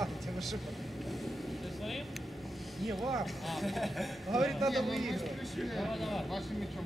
ставите, вы что? Ты своим? Не, вам. Говорит, надо выигрывать. Давай, давай. Вашим мячом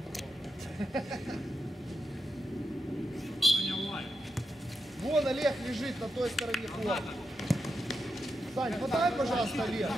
Вон Олег лежит на той стороне корта. Сань, подай, пожалуйста, Олег.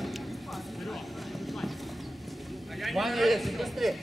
Ваня, если быстрее.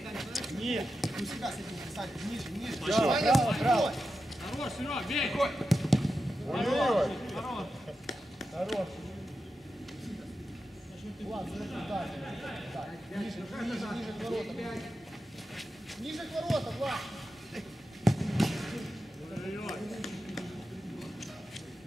Нет. У себя с этим писать. Ниже, ниже. Ваня, право. Хорош, Серег, бей! Хорош. Хорош. Влад, смотри, дальше. Так, Ниже, ниже, ниже к воротам. Ниже к воротам, Влад.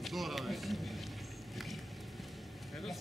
Здорово.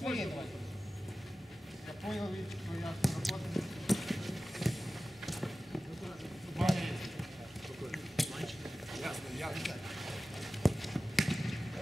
Давай. Я понял, Витя, что я работаю.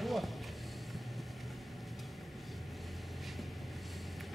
Хорош.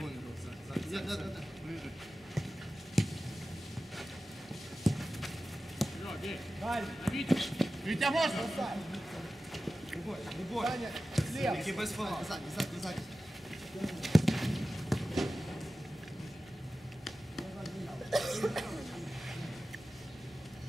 Вон его, сзади, сзади. Да, да, да. Ближе. Серег, бей! Дальше. На Витю! Витя, можно? Любой, любой. Саня, слева. без фола. Сзади, сзади, сзади.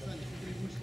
Саня, смотри, выше.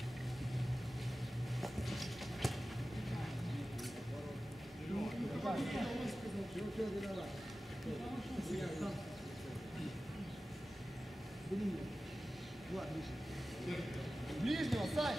Ближнего, Сань.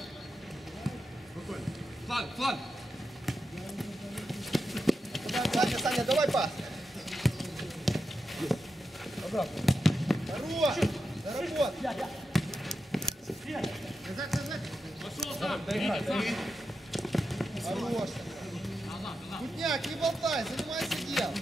Фланг, фланг. Саня, Саня, давай пас. Обратно. Хорош. Доработай. Назад, назад. Пошел сам! Хорош. Кутняк, не болтай, занимайся делом.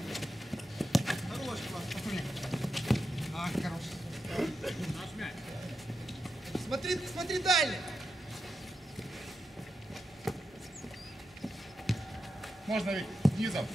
Хорош. А, хорош. Наш мяч! Смотри, смотри дальше. Можно, Вить, низом.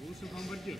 Лучший бомбардир!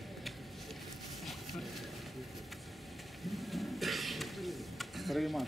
Приймати.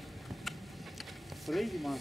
Приймати.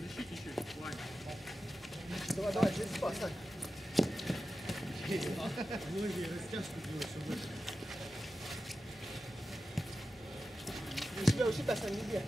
Решите чуть, Ваня! Давай, давай, через пас, Сань. У тебя себя, Сань, не бегай.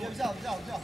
Я взял, взял, взял.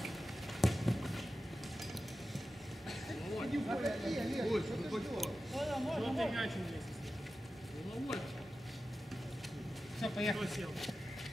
Все, поехали.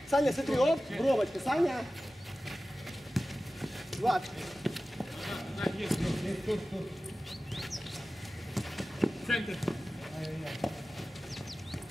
Саня, смотри, оп, бровочка, Саня. Влад. Центр! Ваня! Як, у тебя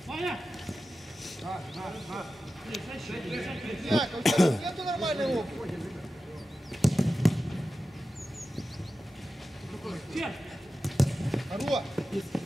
нету нормальной?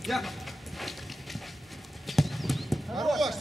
Центр! Хорош.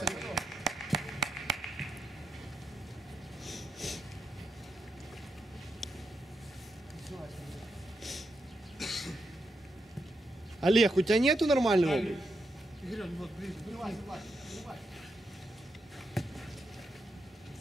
Олег, у тебя нету нормальной обуви?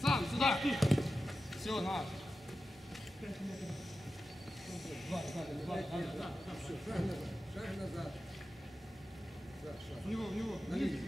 Сам, сюда. Все, на. В него, в него. Налей.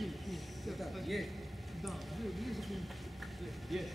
Есть. Да, ближе к нему. Есть.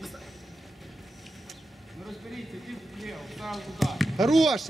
Ну разберите, иди влево, сразу туда. Хорош.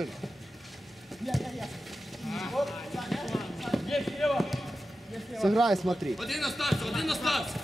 Сыграй, смотри. Один оставься, один оставься.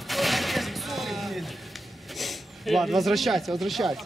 Влад, возвращайся, возвращайся.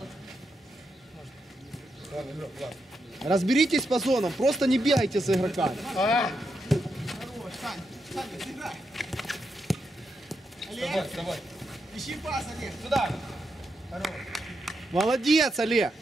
Разберитесь по зонам, просто не бегайте с игроками. Хорош, Сань, Саня, сыграй. Олег, давай. Ищи пас, Олег. Туда. Молодец. Олег,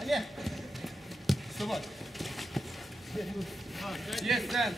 Олег. Вставай. Есть, Дэн.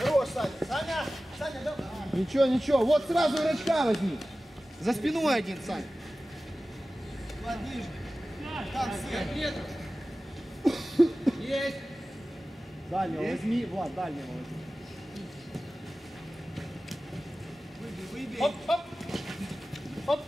Хорош, Саня. Саня, Саня, давай. Ничего, ничего. Вот сразу игрочка возьми. За спиной один, Сань. Ближе. Там, метров. Есть. Дальнего возьми, Влад, дальнего возьми. Выбей, выбей. Оп, оп. Оп.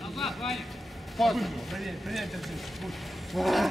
Назад, Ваня. Проверь, проверь, держи.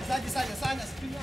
Сзади, Саня, Саня, спина.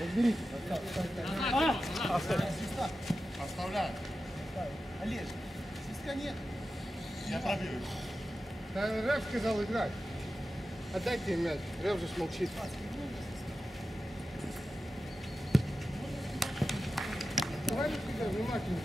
Разберите. Оставляю. Олеж, свистка нет. Я пробил. Да, Рэп сказал играть. Отдайте им мяч. Рэп же молчит. Давай сюда, внимательно.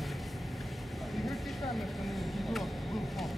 Игроки сами остановились. Идет, был фол.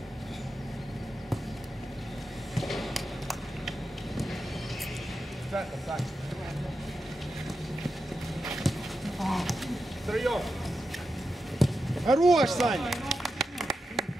Хорош, Саня.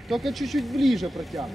Только чуть-чуть ближе протягивай.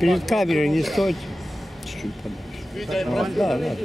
Перед камерой не стойте. Чуть-чуть подальше. Да, да.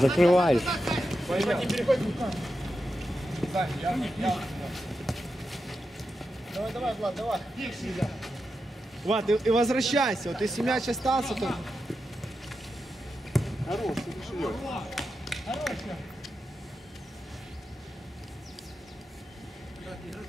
Закрываюсь. Давай, давай, Влад, давай. Влад, и, и возвращайся. Вот если мяч остался, то... Хорош, ты кошелек. Давай,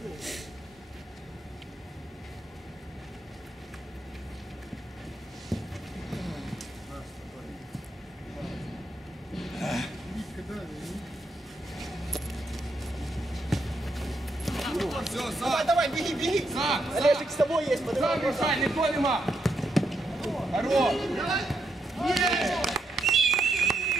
Thank you.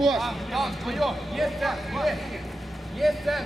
Хорош. Так, твое. Есть центр, есть. Центр.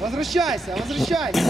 Возвращайся, возвращайся.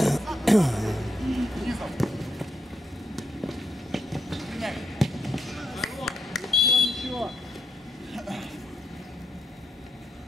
Ничего, ничего.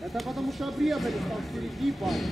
Это потому что обрезали там впереди, парень.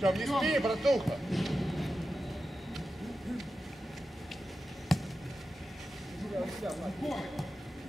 Тем, не спи, братуха.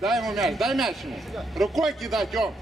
Дай ему мяч, дай мяч ему. Рукой кидай, Тем.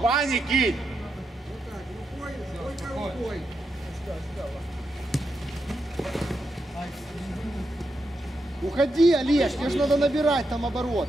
Ваня, кинь. Уходи, Олеж, тебе же надо набирать там оборот.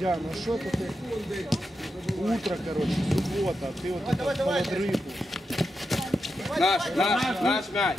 Дя, ну что тут ты? Утро, короче, суббота, а ты вот это под рыбу. Наш, наш, наш мяч.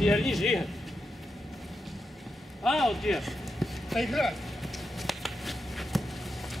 Ігор, ніж, Ігор. А, от є. Да играть.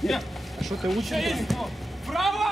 А что ты учишь? Право!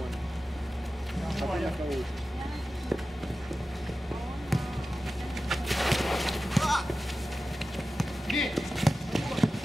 понял. А потом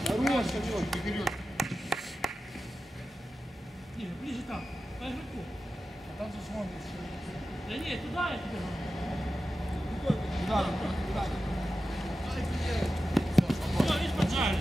Хорош, Санек, ты берешь. Не, ближе там, по игроку. А там же смотришь. Да нет, туда я тебе говорю. Куда? Куда? Все, видишь, поджали.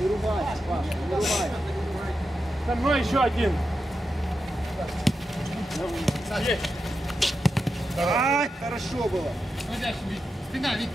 Не рубай, Паш, не рубай. Со мной еще один. Ай, хорошо было. Спина, Вить.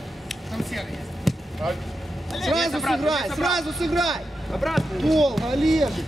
Там серый есть. Сразу сыграй, сразу сыграй. Обратно. Долго, Олежек.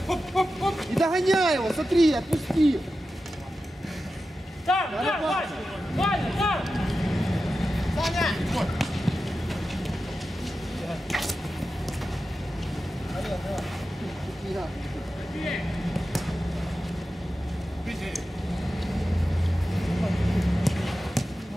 И догоняй его, смотри, отпусти. Там, там, Ваня, Ваня, там.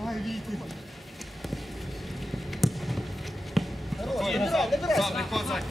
Ай, Витя. Набирай, набирай. Сам, легко сзади.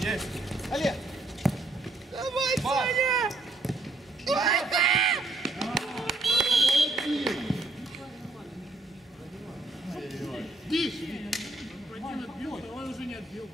Есть. Олег. Давай, Саня. Не отбил.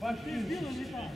Пошли, сбил, он не там.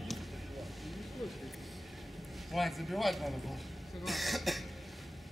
Вань, забивать надо было.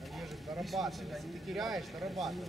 Олежек, дорабатывай. Ты теряешь, дорабатывай.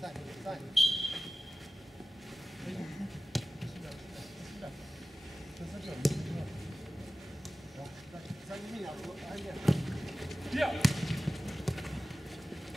Сань, Сань.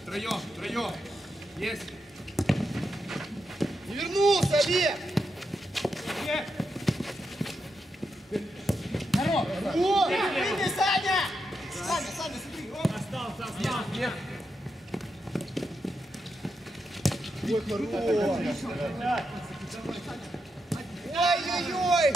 Втроем, втроем. Есть. Вернулся, Олег. О, выйди, Саня. Саня, Саня, смотри. Остался, остался. Ой, хорош. Ой-ой-ой.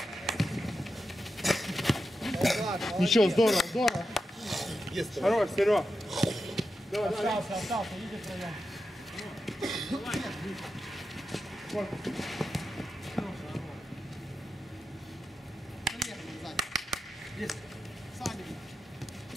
Ничего, здорово, здорово. Хорош, Серег. Остался, остался. Видишь, втроем. Саня,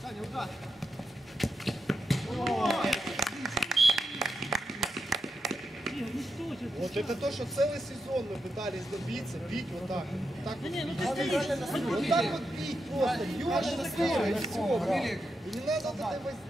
Саня, удар. Вот это то, что целый сезон мы пытались добиться, бить вот так. Так вот, ну вот, вот так вот бить просто, бьешь на слева и все. И не надо вот этой возни.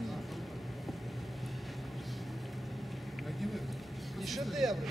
И шедевры.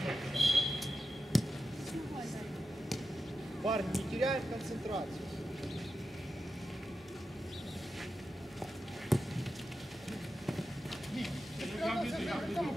Парни, не теряем концентрацию.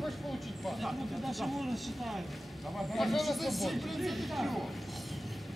Хочешь получить пас. Ну, ты даже можно считать. Пожалуйста, в принципе, все.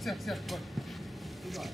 Всех, всех, Вань.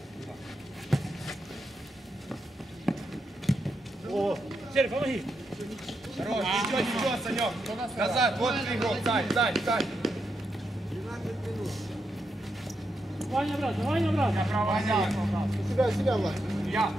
Серый, помоги. Хорош, ничего, ничего, Санек. Назад, вот игрок, Сань, Сань, Сань. Ваня обратно, Ваня обратно. Право, Сань. Себя, себя, Влад. Я.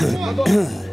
За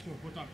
Все, вот так.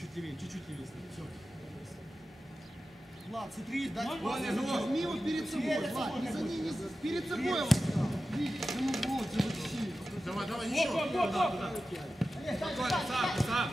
Чуть левее, чуть-чуть левее. Все. Влад, смотри, дай, Можно? возьми его перед собой, Влад, не за ним, не за- перед собой его ну вот, заводси. Давай, давай, Оп, еще. оп, оп, оп. Спокойно, сам, сам.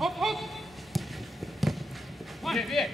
Оп, оп. Бей, бей.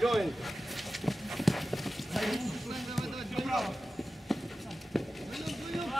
Легенько.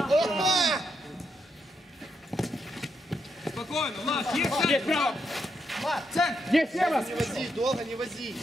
Опа! Спокойно, Влад, есть центр. Есть право. Влад, центр. Есть Сева. Не вози, долго не вози.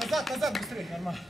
Назад, назад, быстрее. Нормально.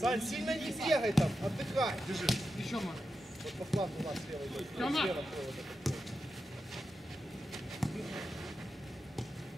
Сань, сильно не бегай там, отдыхай. Держи. Еще можно. Вот по флангу Влад слева идет. Тёма. Слева провод этот.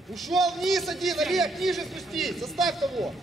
Ушел вниз один, Олег, ниже спустись, оставь того.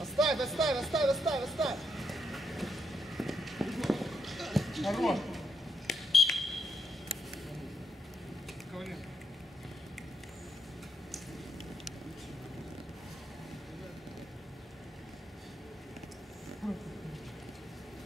Оставь, оставь, оставь, оставь, оставь. Хорош. Коваленко.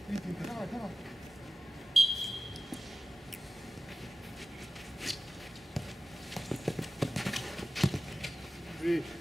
Витенька, давай, давай.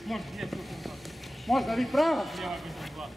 Можно, есть тут назад. Можно ведь право? Лево бежит, Влад.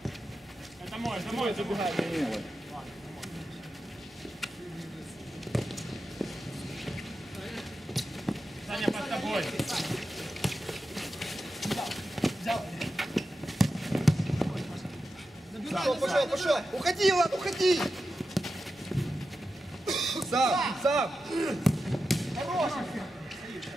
Это мой, это мой, это мой. Саня, под тобой. Пошел, пошел, пошел. Уходи, Влад, уходи. Сам, сам.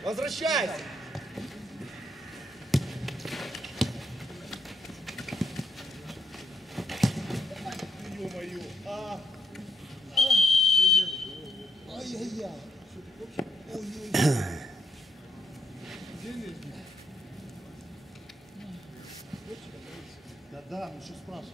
Возвращайся. Ё-моё, а. Ай-яй-яй. Да, да, ну что спрашиваешь?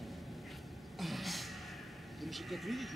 Ты можешь как видеть?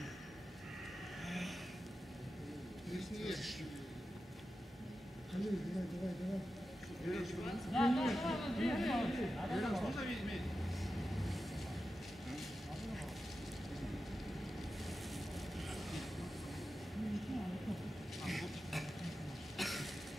Лишнее. Давай, давай, давай. Да, да, да, две лево.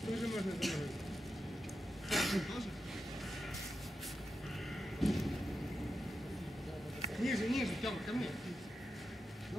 Тоже можно замерить. Тоже? Ниже, ниже, Тёма, ко мне.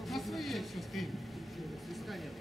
На своей все стоим. Свистка нет.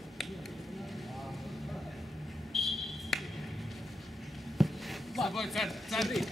С тобой центр, центр.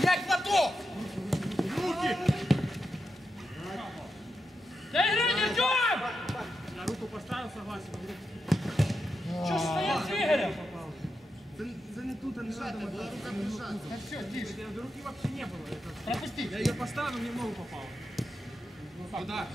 Блять, потом! Да играй, не идем! Я руку поставил, согласен. Что ж стоять с Игорем? За, за не тут, а не надо. Была рука прижата. Да все, тише. Руки вообще не было. Пропусти. Я ее поставил, мне в ногу попал. Куда?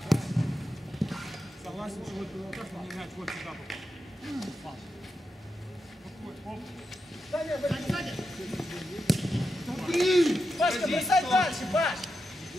Согласен, что вот было так, что мне мяч вот сюда попал. Пашка, бросай дальше, Паш!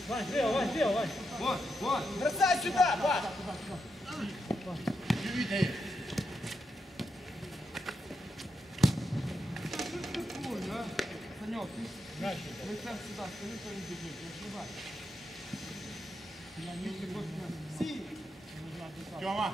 Вань, лево, Вань, лево, Вань. Вот, вот. Бросай сюда, Паш! Санек, ты вы сам сюда, скажи, что не бежит. Я сюда. Я не Си. Тёма.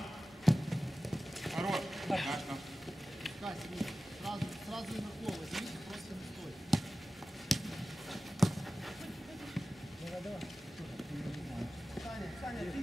Хорош. Наш там. Сразу, сразу на кол, возьмите, просто не стой. Саня, Саня, ты!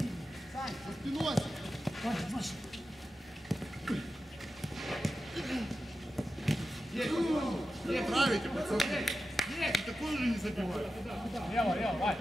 Сань! За спиной. Не правите, пацаны. И такой же не забивают. Лево, лево, Вань.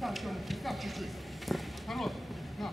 Сам, Тёма, прикап чуть-чуть. Хорош. На.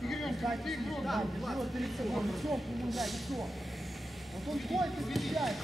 Игорёнька, а ты игрок. Да, будешь. Влад, Вот, ты лицом, лицом помогай, лицом. Вот он ходит и встречает.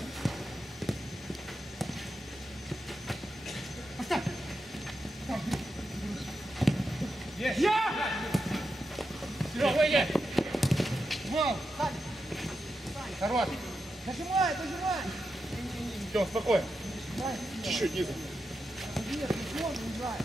Я! Серега, выйди! Вау. Хорош. Дожимай, дожимай! Тём, спокойно. Чуть-чуть ниже. Нет, не он играет.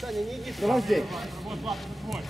Саня, Давай здесь. Вот, Влад, это твой.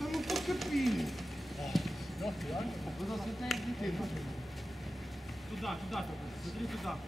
Да ну покопи. Туда, туда только. Смотри туда.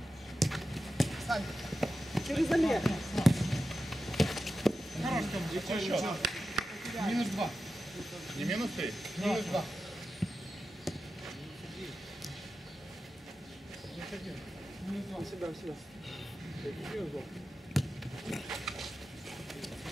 через Олег. Минус два. Не минус три. Минус два.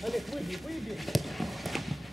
Олег, выбей, выбей.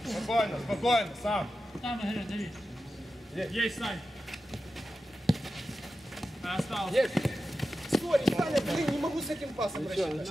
Спокойно, спокойно, сам. Там, Игорь, дави. Есть, Сань. Осталось. Скорее, Саня, блин, не могу с этим пасом рассчитать.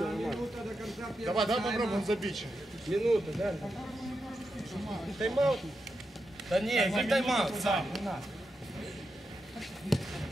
Давай, давай попробуем забить. Минута, да? Тайм-аут. Да не, не тайм-аут, сам.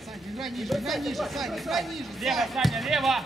Сань, играй ниже, играй ниже, Сань, играй ниже. Лево, Саня, лево.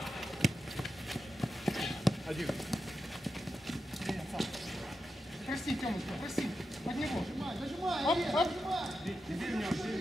Прости, Тёмочка, прости. Под него. Нажимай, нажимай, оп, оп. нажимай.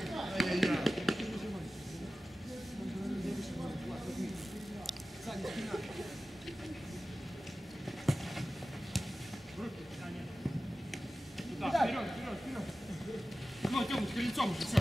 Туда, вперед, вперед, вперед. Ну, Тёмочка, лицом уже, все.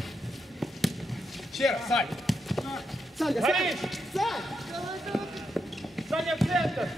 Ще раз, Сань. Саня, Горишь! Сань! Саня, в центр.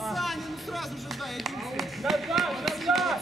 Саня, ну сразу же дай один. Назад, назад.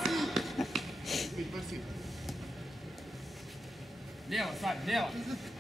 Лево, Сань, лево.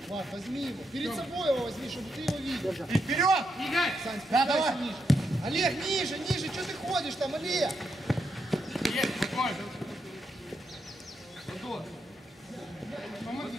Влад, возьми его. Перед собой его возьми, чтобы ты его видел. И вперед! Сань, спускайся ниже. Олег, ниже, ниже, что ты ходишь там, Олег? Есть, спокойно. Антон. Помоги.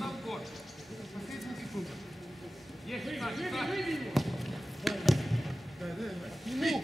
Есть, Сань, Сань. Ну,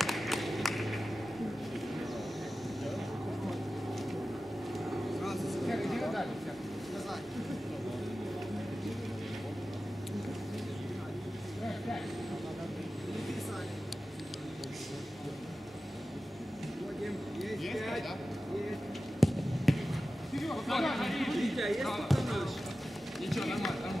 Ничего, нормально, нормально.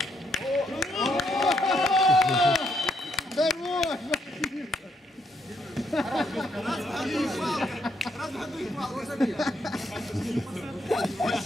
Хорош!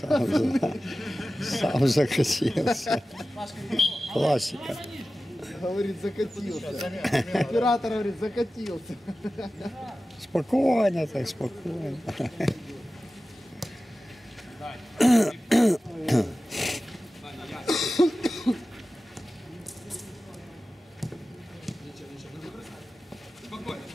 Сам, за- сам закосился. Классика. Говорит, закатился. Оператор говорит, закатился. Спокойно так. Спокойно,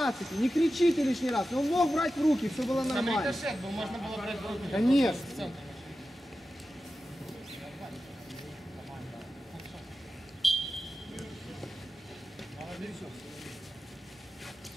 20. Не кричите лишний раз. Но он мог брать в руки, все было нормально. Там рикошет был, можно было брать в руки. Конечно.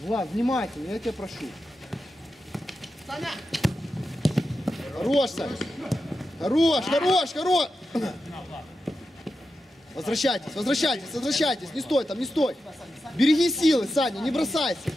Влад, внимательно, я тебя прошу. Саня! Хорош, Саня. Хорош, хорош, хорош. Возвращайтесь, возвращайтесь, возвращайтесь. Не стой там, не стой. Береги силы, Саня, не бросайся.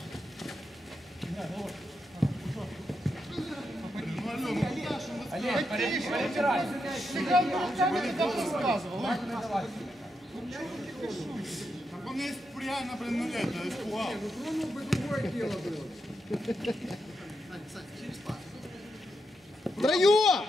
Так он меня исп- реально, блин, ну это, испугал. Втроем!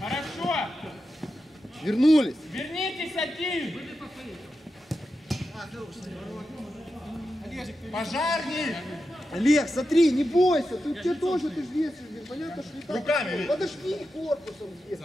Хорошо. Вернулись. Вернитесь один. Пожарник! Олег, смотри, не бойся, ты тебе тоже ты ж весишь, блин, понятно, что не так. Руками. Подожди корпусом вес.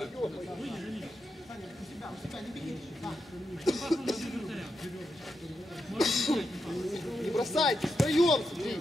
Не бросайте, втроем, смотри.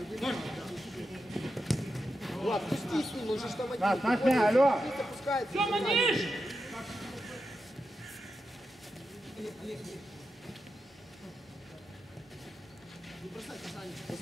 Влад, пусти с ним, он же там один. Так, Саня, алло! Опускается. Тёма, ниж.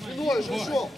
Спиной уже ушел.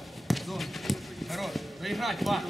Хорош. Проиграть, два.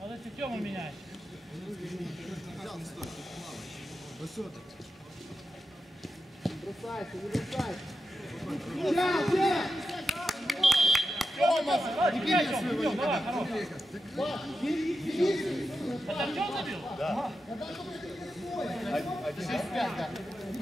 А зачем Тёма меняет? Бросайся, не бросайся.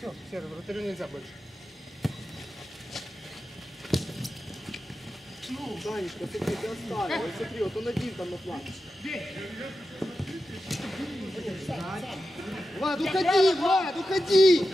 Все, Сера, вратарю нельзя больше. Санечка, смотри, ты оставил. Вот смотри, вот он один там на плане. Влад, уходи, Влад, уходи!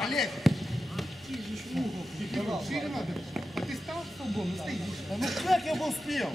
Олег. Шире надо. А ты стал столбом и стоишь. Да ну как я бы успел?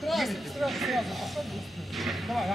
Сразу, сразу, сразу. Давай,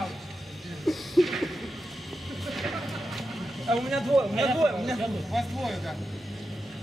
Галыч. А у меня двое, у меня двое, у меня двое. Вас двое, да.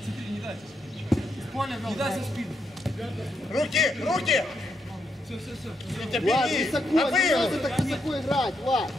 Смотри, не дайте. С поля Не дайте спину. Руки, руки. Все, все, все. Витя, Влад, высоко, А не надо так высоко играть, Влад.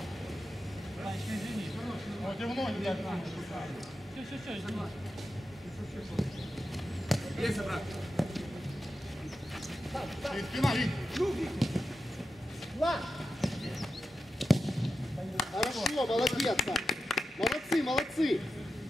В ноги, да. Все, все, все, извини. Есть обратно. И Спина, Вить. Влад! Хорошо, молодец, Сань. Молодцы, молодцы.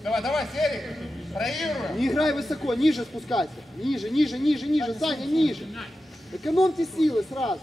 Давай, давай, Серик. Проигрываем. Не играй высоко, ниже спускайся. Ниже, ниже, ниже, ниже, Саня, ниже. Экономьте силы сразу.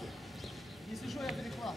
Если что, я перехват.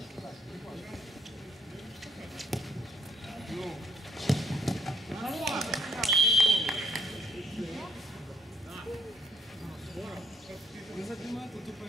Вы занимаете, тупо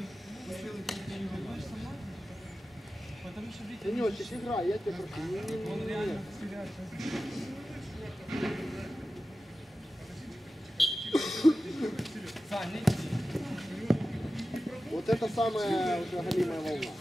сделайте не выиграешь со мной. Потому Денечек, играй, я тебя прошу. Не, не, не, не. Вот это самая уже голимая волна.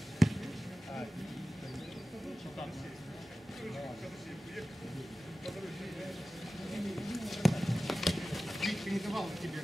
Витька не давал тебе.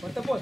Под тобой.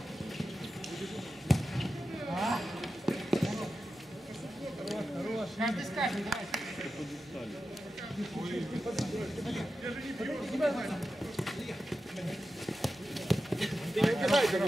Каждый скажет, давай.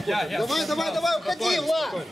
Давай, давай, давай, уходи, Влад.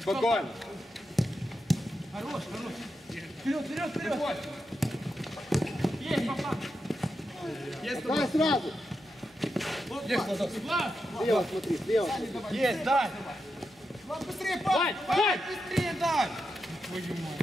Спокойно. Хорош, хорош. Вперед, вперед, вперед. Есть, папа. Давай сразу. Есть, Владос. Слева смотри, слева. Есть, дай. Быстрее, Вань, Вань, быстрее дай.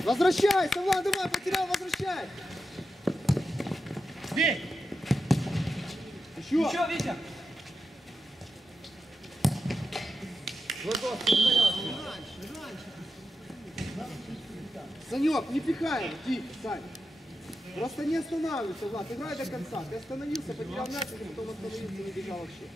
Возвращайся, Влад, давай, потерял, возвращай. Бей. Еще. Еще, Витя. Санек, не пихаем, иди, Сань. Просто не останавливайся, Влад, играй до конца. Ты остановился, потерял мяч, и потом остановился, не бежал вообще.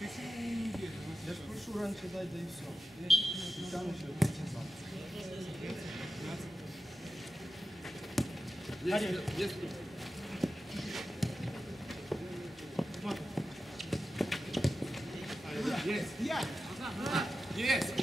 Я ж прошу раньше дать, да и все. Я специально еще Есть, есть. Есть. Есть.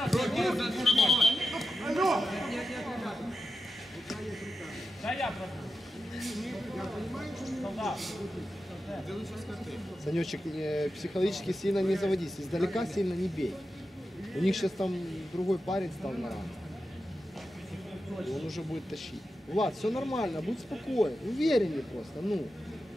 Собой. Да я. Санечек, э, психологически сильно не заводись, издалека сильно не бей. У них сейчас там другой парень стал на он уже будет тащить. Влад, все нормально, будь спокоен, увереннее просто, ну.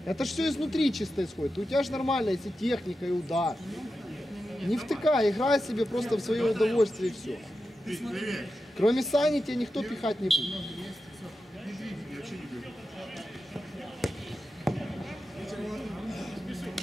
Это ж все изнутри чисто исходит. У тебя же нормально, если техника и удар. Не втыкай, играй себе просто в свое удовольствие и все. Кроме Сани тебя никто пихать не будет.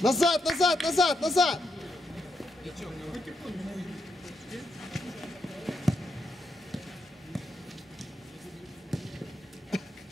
Назад, назад, назад, назад!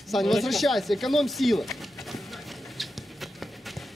Саня, возвращайся, экономь силы.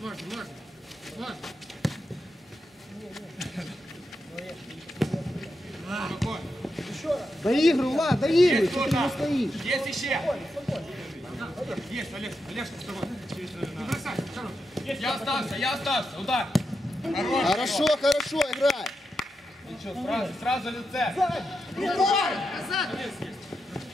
Можно, можно. Можно. Доигрывай, Влад, доигрывай, что ты не стоишь. Есть еще. Есть, Олег, Олег, с тобой. Не бросай, хорош. Я остался, я остался. Удар. Хорошо, хорошо, играй. Ничего, сразу, сразу лице. Сзади,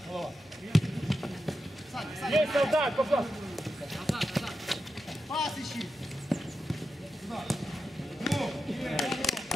голова. Есть солдат, попал.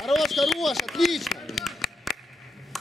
Хорош, хорош, отлично.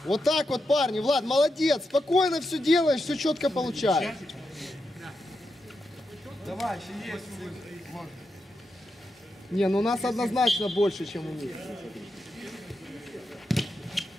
Вот так вот, парни. Влад, молодец. Спокойно все делаешь, все четко получаешь. Давай, ще є. Може. Не, ну у нас однозначно больше, чем у них.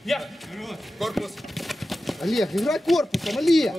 Я. Корпус. Олег, играй корпусом, Олег.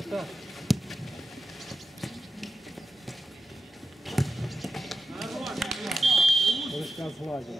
Прыжка сглазил.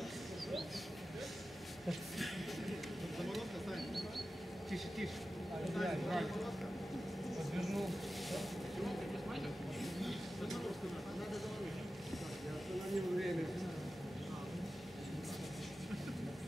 Тише, тише.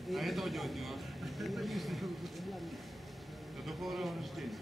А этого делать не надо. Это по рождения.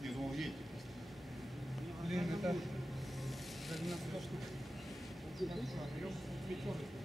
Не, думал, едете. Блин, это... Воды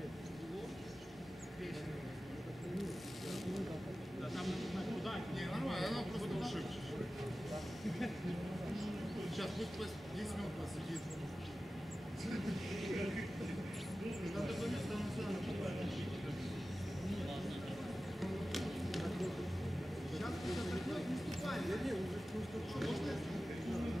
Я не уже просто...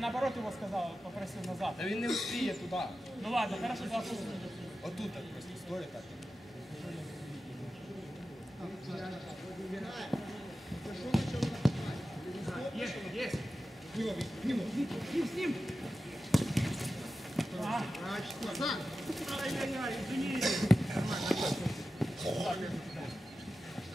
наоборот его сказал, попросил назад. Та він не встигає туди. Ну ладно, хорошо, завтра. Отут так просто стоїть так. Есть, есть. Назад. Ай-яй-яй, извини.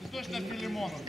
Ты точно Филимонов.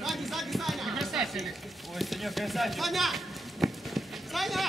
Сзади, сзади, Саня. Красавчик. Ой, Санек, красавчик. Саня! Саня!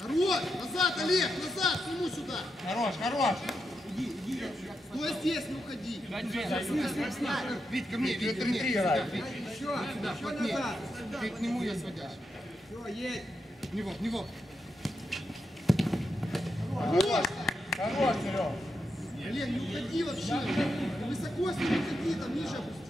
Хорош! Назад, Олег, назад, к нему сюда. Хорош, хорош. Стой здесь, не уходи. Вить, ко мне, Вить, ко мне. Еще, еще назад. Ты к нему я сводишь. Все, есть. В него, в него. Хорош! Хорош, Серега. Олег, не уходи вообще. Высоко с ним не уходи, там ниже опусти.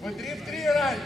Вот три в три играй.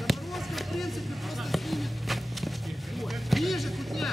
Заборозка, в принципе, просто снимет. Ниже, кутня.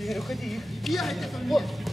Игорь, уходи. И бегайте ко мне.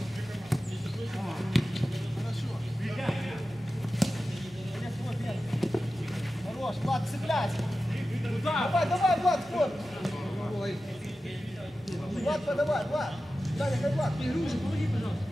Влад, подавай, Влад. Саня, хай Влад. Груже, помоги, пожалуйста.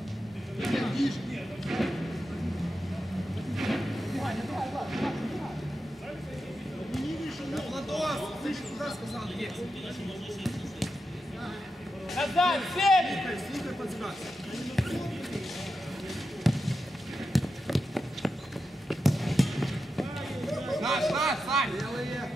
Владос, ты же куда сказал? Есть. Назад, семь! Слухай подсказки. Наш, наш, Сань. Белые.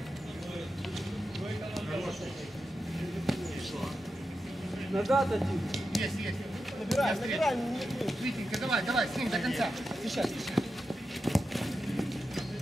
Есть, есть. Набирай, набирай. Витенька, давай, давай, с ним до конца. Сейчас, сейчас.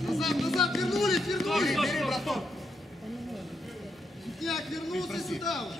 Назад, назад, вернулись, вернулись. Бери, бери, браток. Так, вернулся сюда уже.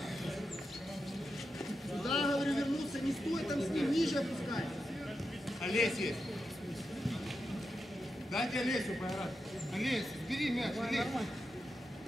Сюда, говорю, вернулся, не стой там с ним, ниже опускай. Олесь есть. Дайте Олесю поиграть. Олесь, бери мяч, Олесь.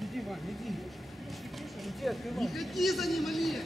Иди, Вань, иди. Иди, открывай. Не ходи за ним, Олег.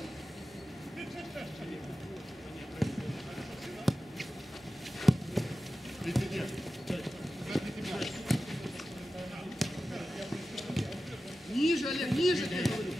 Ниже, Олег, ниже, я говорю.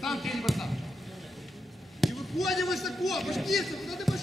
Сам тень поставь. Не выходи высоко, башкирцы,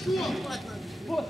куда ты пошел?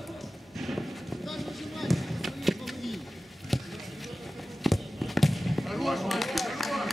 Куда же выжимать по своей половине? Хорош, Вань, хорош.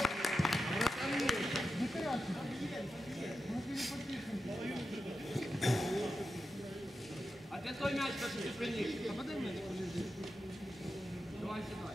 А ты той мяч, как ты приник. А подай мяч, подожди. Давай сюда.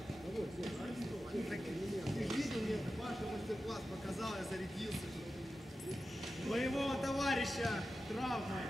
Ты видел, мне Паша мастер-класс показал, я зарядился. Твоего товарища травма.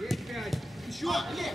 Есть пять. Еще, Олег!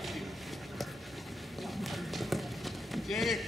Терек.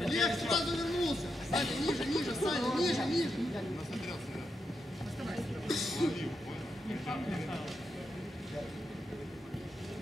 Олег сюда завернулся. Саня, ниже, ниже, Саня, ниже, ниже.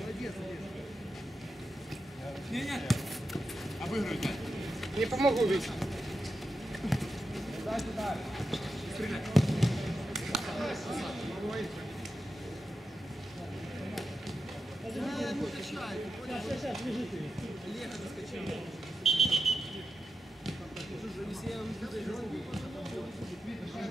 Молодец, Олег. Обыгрывай мяч. Не помогу, Витя.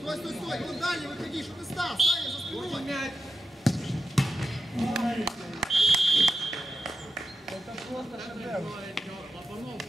Стой, стой, стой, вон дальше выходи, что ты стал, Саня, за спиной. Мяч.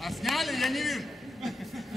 А сняли? Я не вижу.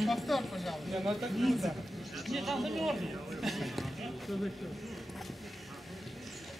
Повтор, пожалуйста. Нет, там замерзли.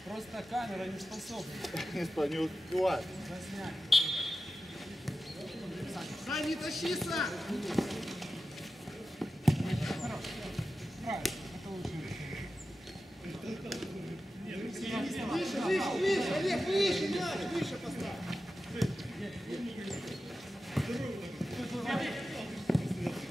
Просто камера не способна. Не успевает. Сань, не тащи, Сань. Выше, выше, выше, Олег, выше, мяч, выше поставь.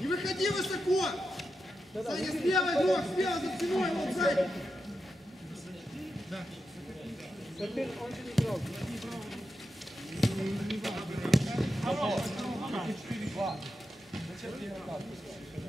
Не выходи высоко. Саня, слева игрок, слева за спиной, вот сзади.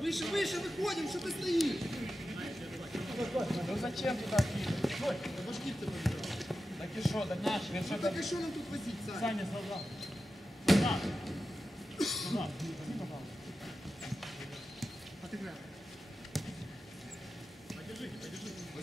Выше, выше выходим, что ты стоишь? Ну зачем туда кинуть? Башки ты. Так и что, так наш, Ну реши. так и что нам тут возить, Саня? Саня, назад. Назад. Назад. Отыграем.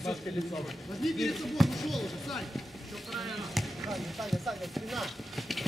Сашка лицо. Возьми перед собой, ушел уже, Сань. Саня, Саня, Саня, спина.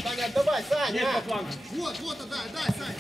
Саня, отдавай, Саня. Нет, по флангу. Вот, вот, отдай, дай, Сань.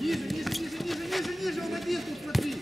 Ниже, ниже, ниже, ниже, ниже, ниже, он один тут, смотри.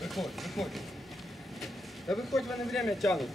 Выходь, выходь. Да вы хоть в это время тянут.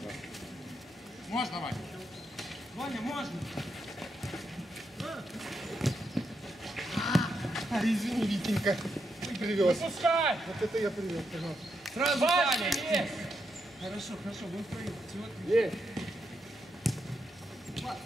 Можно, Вань? Ваня, можно? А, извини, Витенька. Ты привез. Пускай! Вот это я привез, пожалуйста. Сразу Ваня, Ваня. есть! Хорошо, хорошо, вы втроем. Есть. Влад!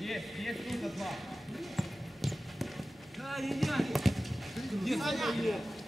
Есть, есть тут два.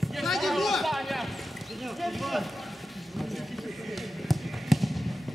Сзади игрок! Саня!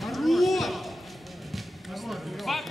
Хорош! Фак!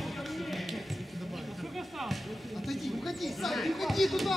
Сколько осталось? Отойди, уходи, Сань, уходи туда!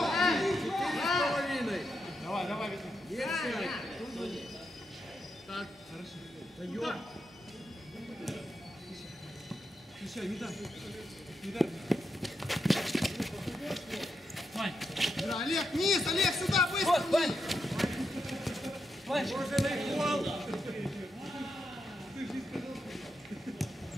Давай, давай, Витенька. Прием. Сейчас, не дай. Не дай. Вань. Да, Олег, вниз, Олег, сюда, быстро. Вот, Вань. Вань. Боже, на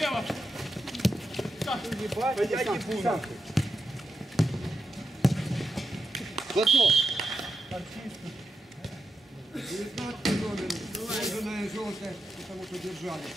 Слева. Я не буду. Готов. Девятнадцатый номер. Сложенная желтая, потому что держали.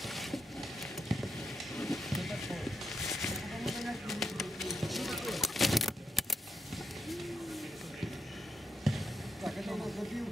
Так, это у нас забил.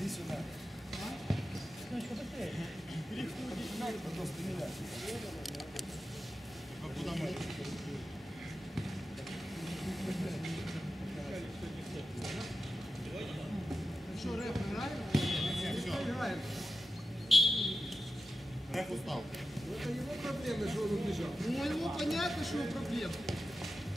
Иди сюда. Значит, вот опять. dos primeras.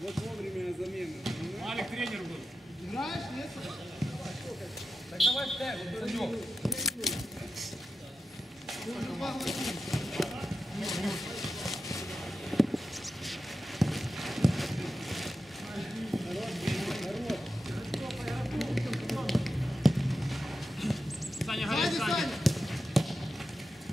Вот вовремя замена. Алик тренер был. Знаешь, нет? Так давай ставь, вот Санек. Ну,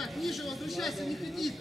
так, Миша, возвращайся, не ходи.